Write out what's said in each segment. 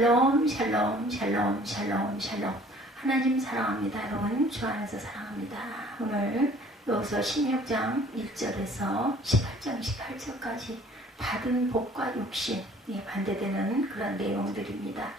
샬롬 샬롬 샬롬 샬롬 샬롬. 하나님 사랑합니다. 여러분 주 안에서 사랑합니다. 오늘 여기서 16장 1절에서 18장 18절까지 받은 복과 욕심 예, 반대되는 그런 내용들입니다.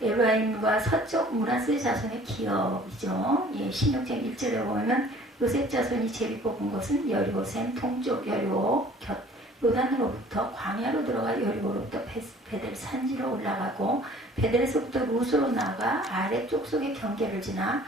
에브라임과 서쪽 문하세 자손의 기업이죠. 예, 16장 1절에 보면 요셉 자손이 제비 뽑은 것은 여리고샘 동쪽 여리고 곁 요단으로부터 광야로 들어가 여리고로부터 베델 산지로 올라가고 베델에서부터 루스로 나가 아래쪽 속의 경계를 지나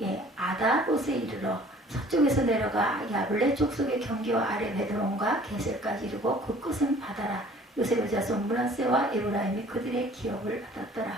예, 아다롯에 이르러 서쪽에서 내려가 야블레 쪽 속의 경계와 아래 베드론과 게셀까지 이르고 그 끝은 바다라 요셉의 자손 문하세와 에브라임이 그들의 기업을 받았더라.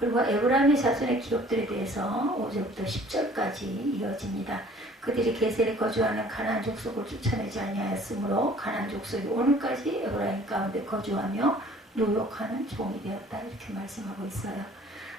그리고 에브라임의 자손의 기업들에 대해서 5절부터 10절까지 이어집니다. 그들이 게셀에 거주하는 가나안 족속을 쫓아내지 아니하였으므로 가나안 족속이 오늘까지 에브라임 가운데 거주하며 노역하는 종이 되었다 이렇게 말씀하고 있어요.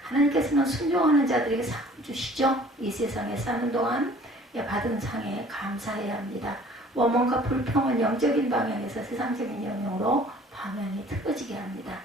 하나님께서는 순종하는 자들에게 상 주시죠. 이 세상에 사는 동안 받은 상에 감사해야 합니다. 원망과 불평은 영적인 방향에서 세상적인 영역으로 방향이 틀어지게 합니다.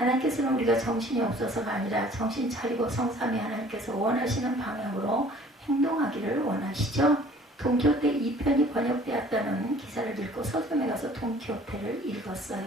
하나님께서는 우리가 정신이 없어서가 아니라 정신 차리고 성삼위 하나님께서 원하시는 방향으로 행동하기를 원하시죠. 동키호테 2편이 번역되었다는 기사를 읽고 서점에 가서 동키호테를 읽었어요.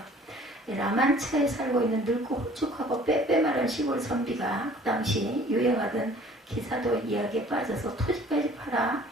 라만차에 살고 있는 늙고 홀쭉하고 빼빼마른 시골 선비가 그 당시 유행하던 기사도 이야기에 빠져서 토지까지 팔아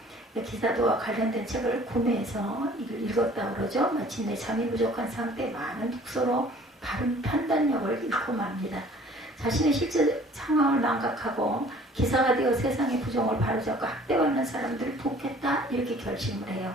기사도와 관련된 책을 구매해서 읽었다고 그러죠. 마침내 잠이 부족한 상태 많은 독서로 바른 판단력을 잃고 맙니다. 자신의 실제 상황을 망각하고 기사가 되어 세상의 부정을 바로잡고 학대받는 사람들을 돕겠다 이렇게 결심을 해요.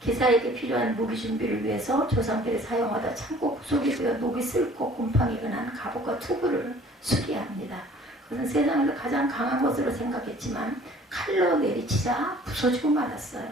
기사에게 필요한 무기 준비를 위해서 조상들이 사용하다 창고 구석에 되어 녹이 슬고 곰팡이 근한 갑옷과 투구를 수리합니다. 그것은 세상에서 가장 강한 것으로 생각했지만 칼로 내리치자 부서지고 말았어요.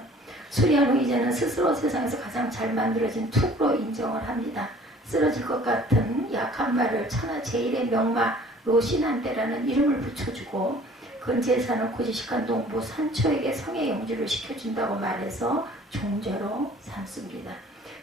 수리한 후 이제는 스스로 세상에서 가장 잘 만들어진 투구로 인정을 합니다. 쓰러질 것 같은 약한 말을 천하 제일의 명마 로신한테라는 이름을 붙여주고 근처에 사는 고지식한 동부 산초에게 성의 영주를 시켜준다고 말해서 종자로 삼습니다.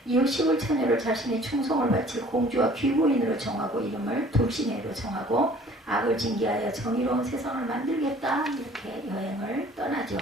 이후 시골 처녀를 자신의 충성을 바칠 공주와 귀부인으로 정하고 이름을 돌신애로 정하고 악을 징계하여 정의로운 세상을 만들겠다 이렇게 여행을 떠나죠.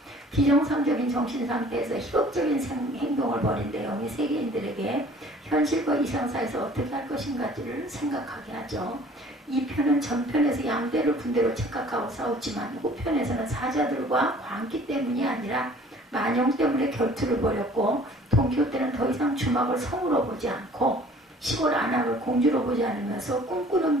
비정상적인 정신 상태에서 희극적인 행동을 벌인 내용이 세계인들에게 현실과 이상사에서 어떻게 할 것인가를 생각하게 하죠. 이 편은 전편에서 양대를 군대로 착각하고 싸웠지만 후편에서는 사자들과 광기 때문이 아니라 만영 때문에 결투를 벌였고 동키호테는 더 이상 주막을 성으로 보지 않고 시골 안악을 공주로 보지 않으면서 꿈꾸는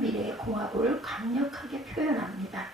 미래의 공화국을 강력하게 표현합니다.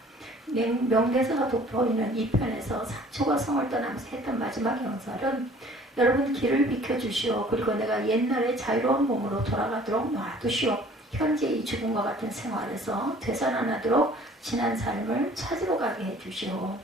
명대사가 돋보이는 이 편에서 사초가 성을 떠나면서 했던 마지막 영설은 여러분 길을 비켜주시오. 그리고 내가 옛날의 자유로운 몸으로 돌아가도록 놔두시오. 현재 이 죽음과 같은 생활에서 되살아나도록 지난 삶을 찾으러 가게 해주시오.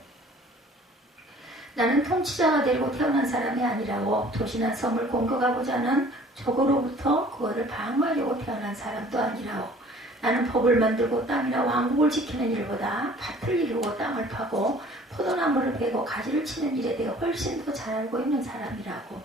나는 통치자가 되고 태어난 사람이 아니라고 도시나 섬을 공격하고자 하는 적으로부터 그거를 방어하려고 태어난 사람도 아니라고 나는 법을 만들고 땅이나 왕국을 지키는 일보다 밭을 이루고 땅을 파고 포도나무를 베고 가지를 치는 일에 대해 훨씬 더 잘 알고 있는 사람이라고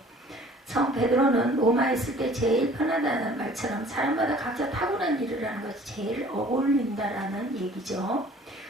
성 베드로는 로마에 있을 때 제일 편하다는 말처럼 사람마다 각자 타고난 일을 하는 것이 제일 어울린다라는 얘기죠.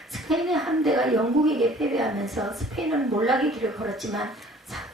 스페인의 함대가 영국에게 패배하면서 스페인은 몰락의 길을 걸었지만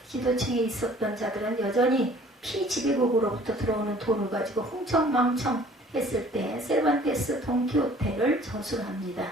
지도층에 있었던 자들은 여전히 피지배국으로부터 들어오는 돈을 가지고 흥청망청 했을 때 세르반테스 동키호테를 저술합니다.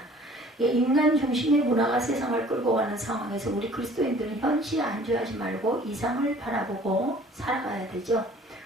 인간 중심의 문화가 세상을 끌고 가는 상황에서 우리 그리스도인들은 현실에 안주하지 말고 이상을 바라보고 살아가야 되죠.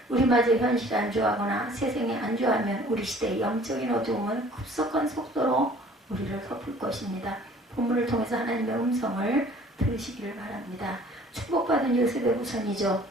우리마저 현실에 안주하거나 세상에 안주하면 우리 시대의 영적인 어두움은 급속한 속도로 우리를 덮을 것입니다. 본문을 통해서 하나님의 음성을 들으시기를 바랍니다. 축복받은 요셉의 후손이죠.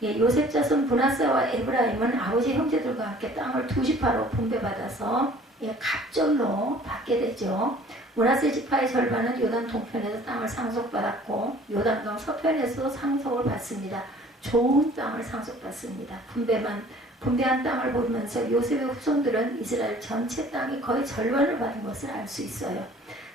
예, 요셉 자손 분하세와 에브라임은 아버지 형제들과 함께 땅을 두 지파로 분배받아서 예, 갑절로 받게 되죠. 문하세 지파의 절반은 요단 동편에서 땅을 상속받았고 요단강 서편에서 상속을 받습니다. 좋은 땅을 상속받습니다. 분배만 분배한 땅을 보면서 요셉의 후손들은 이스라엘 전체 땅이 거의 절반을 받은 것을 알 수 있어요.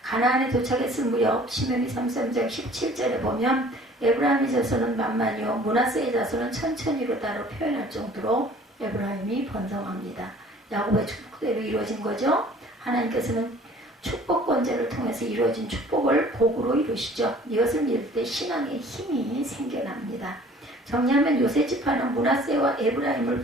가나안에 도착했을 무렵 시면이 33장 17절에 보면 에브라임의 자손은 만만이요 문하세의 자손은 천천히로 따로 표현할 정도로 에브라임이 번성합니다. 야곱의 축복대로 이루어진 거죠. 하나님께서는 축복 권제를 통해서 이루어진 축복을 복으로 이루시죠. 이것을 이룰 때 신앙의 힘이 생겨납니다. 정리하면 요새 지파는 문하세와 에브라임을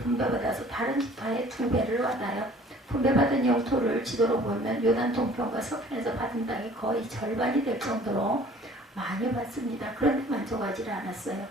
분배받아서 다른 지파에 두 배를 받아요. 분배받은 영토를 지도로 보면 요단 동편과 서편에서 받은 땅이 거의 절반이 될 정도로 많이 받습니다. 그런데 만족하지 않았어요.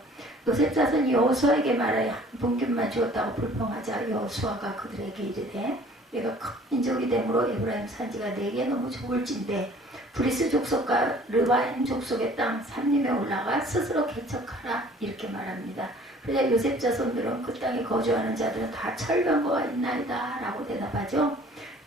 요셉 자손이 여호수아에게 말하여 한 분균만 주었다고 불평하자 여호수아가 그들에게 이르되 내가 큰 민족이 되므로 에브라임 산지가 내게 너무 좋을진데 브리스 족속과 르바임 족속의 땅 삼림에 올라가 스스로 개척하라 이렇게 말합니다. 그러자 요셉 자손들은 그 땅에 거주하는 자들은 다 철병거가 있나이다 라고 대답하죠.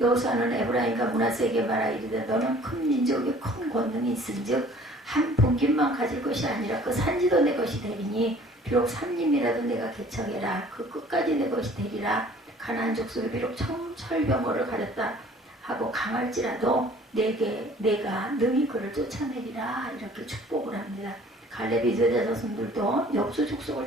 여호수아는 에브라임과 문하세에게 말하 이르되 너는 큰 민족의 큰 권능이 있은즉 한 분깃만 가질 것이 아니라 그 산지도 내 것이 되리니 비록 삼림이라도 내가 개척해라. 그 끝까지 내 것이 되리라. 가나안 족속이 비록 청철병거를 가졌다 하고 강할지라도 내게 내가 능히 그를 쫓아내리라. 이렇게 축복을 합니다. 갈렙 이스라엘 자손들도 엽수 족속을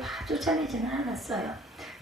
다 쫓아내지는 않았어요.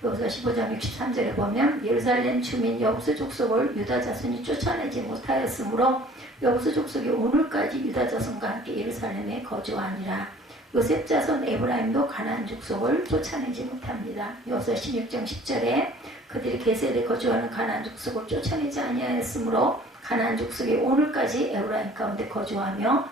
여기서 15장 63절에 보면 예루살렘 주민 여부수 족속을 유다 자손이 쫓아내지 못하였으므로 여부수 족속이 오늘까지 유다 자손과 함께 예루살렘에 거주하니라. 요셉 자손 에브라임도 가나안 족속을 쫓아내지 못합니다. 여기서 16장 10절에 그들이 게셀에 거주하는 가나안 족속을 쫓아내지 아니하였으므로 가나안 족속이 오늘까지 에브라임 가운데 거주하며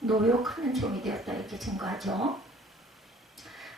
노역하는 종이 되었다 이렇게 증거하죠.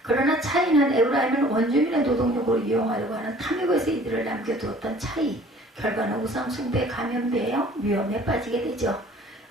그러나 차이는 에브라임은 원주민의 노동력으로 이용하려고 하는 탐욕에서 이들을 남겨두었던 차이. 결과는 우상숭배에 감염되어 위험에 빠지게 되죠.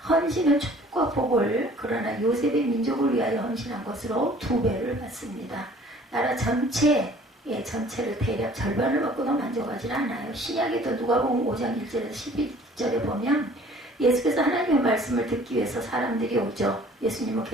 헌신은 축복과 복을 그러나 요셉의 민족을 위하여 헌신한 것으로 두 배를 받습니다. 나라 전체 의 전체를 대략 절반을 받고도 만족하지 않아요. 신약에도 누가복음 5장 1절에서 11절에 보면 예수께서 하나님의 말씀을 듣기 위해서 사람들이 오죠. 예수님은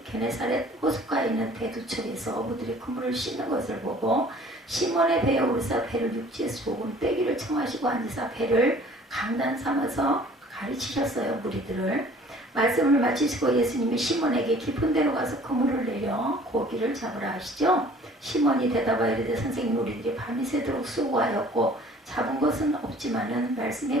게네사렛 호숫가에 있는 배두척에서 어부들이 그물을 씻는 것을 보고 시몬의 배에 오르사 배를 육지에서 조금 떼기를 청하시고 앉으사 배를 강단 삼아서 가르치셨어요. 무리들을. 말씀을 마치시고 예수님이 시몬에게 깊은 데로 가서 그물을 내려 고기를 잡으라 하시죠. 시몬이 대답하여 이르되 선생님 우리들이 밤이 새도록 수고하였고 잡은 것은 없지만은 말씀에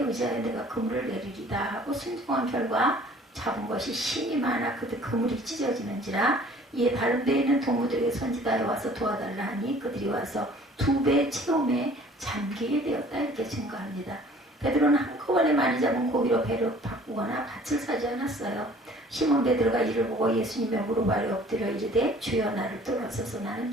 의지하여 내가 그물을 내리리다 하고 순종한 결과 잡은 것이 신이 많아 그들 그물이 찢어지는지라 이에 다른 데에 있는 동무들에게 손짓하여 와서 도와달라 하니 그들이 와서 두 배 체험에 잠기게 되었다 이렇게 증거합니다. 베드로는 한꺼번에 많이 잡은 고기로 배를 바꾸거나 밭을 사지 않았어요. 시몬 베드로가 이를 보고 예수님의 무릎 아래 엎드려 이르되 주여 나를 떠나서서 나는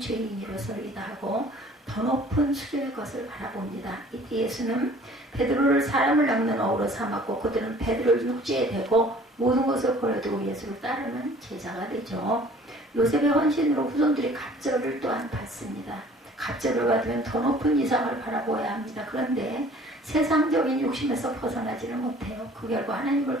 죄인이로서이다 하고 더 높은 수준의 것을 바라봅니다. 이때 예수는 베드로를 사람을 낚는 어우로 삼았고 그들은 베드로를 육지에 대고 모든 것을 버려두고 예수를 따르는 제자가 되죠. 요셉의 헌신으로 후손들이 갑절을 또한 받습니다. 갑절을 받으면 더 높은 이상을 바라보아야 합니다. 그런데 세상적인 욕심에서 벗어나지는 못해요. 그 결과 하나님을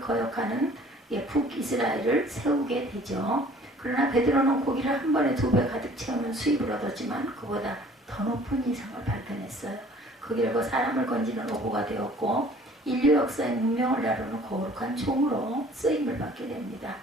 거역하는 예, 북이스라엘을 세우게 되죠. 그러나 베드로는 고기를 한 번에 두 배 가득 채우는 수입을 얻었지만 그보다 더 높은 이상을 발견했어요. 그 결과 사람을 건지는 오보가 되었고 인류 역사의 문명을 다루는 거룩한 종으로 쓰임을 받게 됩니다.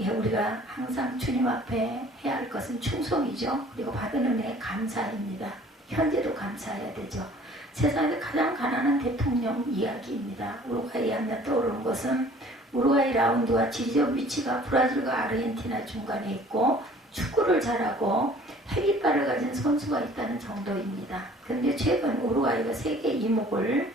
예, 우리가 항상 주님 앞에 해야 할 것은 충성이죠. 그리고 받은 은혜 감사입니다. 현재도 감사해야 되죠. 세상에서 가장 가난한 대통령 이야기입니다. 우루과이 하면 떠오르는 것은 우루과이 라운드와 지리적 위치가 브라질과 아르헨티나 중간에 있고 축구를 잘하고 핵이빨을 가진 선수가 있다는 정도입니다. 그런데 최근 우루과이가 세계 이목을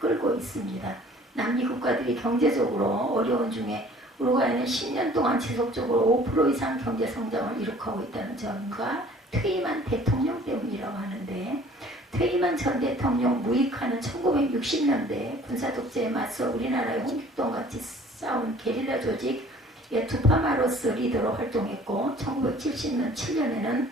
끌고 있습니다. 남미 국가들이 경제적으로 어려운 중에 우루과이는 10년 동안 지속적으로 5% 이상 경제 성장을 이룩하고 있다는 점과 퇴임한 대통령 때문이라고 하는데 퇴임한 전 대통령 무익하는 1960년대 군사 독재에 맞서 우리나라의 홍길동같이 싸운 게릴라 조직 예, 두파마로스 리더로 활동했고 1970년 7년에는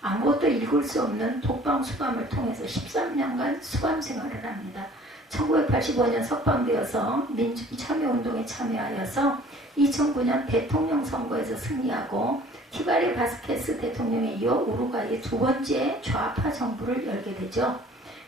아무것도 읽을 수 없는 독방 수감을 통해서 13년간 수감 생활을 합니다. 1985년 석방되어서 민중 참여운동에 참여하여서 2009년 대통령 선거에서 승리하고 티바리 바스케스 대통령에 이어 우루과이의 두 번째 좌파 정부를 열게 되죠.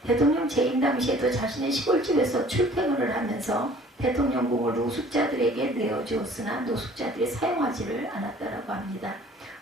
대통령 재임 당시에도 자신의 시골집에서 출퇴근을 하면서 대통령궁을 노숙자들에게 내어주었으나 노숙자들이 사용하지를 않았다라고 합니다.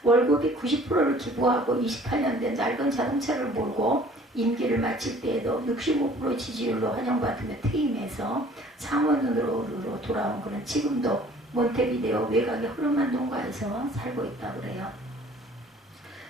월급이 90%를 기부하고 28년 된 낡은 자동차를 몰고 임기를 마칠 때에도 65% 지지율로 환영받으며 퇴임해서 상원으로 돌아온 그는 지금도 몬테비데오 외곽의 흐름한 농가에서 살고 있다고 그래요.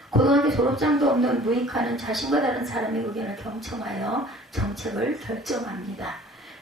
고등학교 졸업장도 없는 무익하는 자신과 다른 사람의 의견을 경청하여 정책을 결정합니다.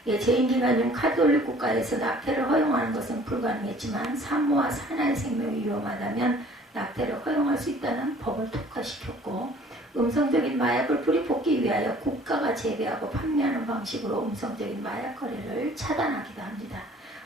예, 재임기간중 카톨릭 국가에서 낙태를 허용하는 것은 불가능했지만 산모와 산하의 생명이 위험하다면 낙태를 허용할 수 있다는 법을 통과시켰고 음성적인 마약을 뿌리뽑기 위하여 국가가 재배하고 판매하는 방식으로 음성적인 마약 거래를 차단하기도 합니다.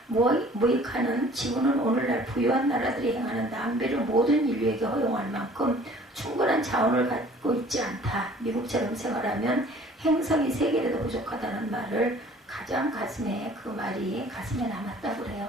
무- 무익하는 지구는 오늘날 부유한 나라들이 행하는 낭비를 모든 인류에게 허용할 만큼 충분한 자원을 갖고 있지 않다. 미국처럼 생활하면 행성이 세 개라도 부족하다는 말을 가장 가슴에 그 말이 가슴에 남았다고 그래요.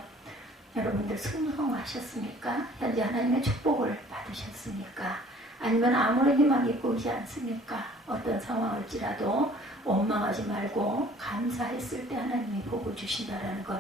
여러분들 순종하셨습니까? 현재 하나님의 축복을 받으셨습니까? 아니면 아무런 희망이 보이지 않습니까? 어떤 상황일지라도 원망하지 말고 감사했을 때 하나님이 복을 주신다라는 것.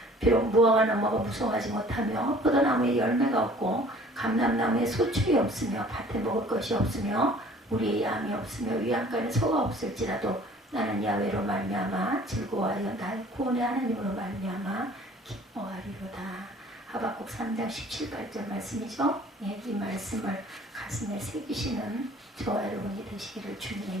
비록 무화과 나무가 무성하지 못하며 포도나무에 열매가 없고 감람나무에 소출이 없으며 밭에 먹을 것이 없으며 우리의 양이 없으며 위안간에 소가 없을지라도 나는 야외로 말미암아 즐거워하여 나의 구원의 하나님으로 말미암아 기뻐하리로다. 하박국 3장 17, 8절 말씀이죠. 예, 이 말씀을 가슴에 새기시는 저와 여러분이 되시기를 주님의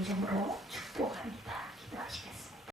이름으로 축복합니다. 기도하시겠습니다.